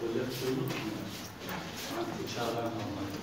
Koleksiyonu bunlar. Sanki çağdan kalmadı.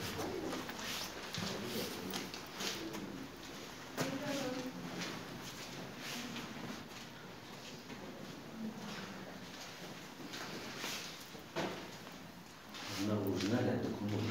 Bunlar orijinal yani dokunmuş.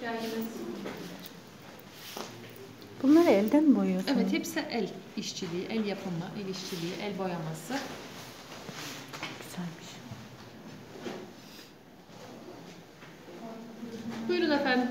Hoş geldiniz. Bunları elden mi boyuyorsunuz? Evet hepsi el işçiliği, el yapımı, el işçiliği, el boyaması. Güzelmiş. Buyurun efendim.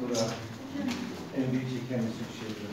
Burak. En büyük kendisi bir şey.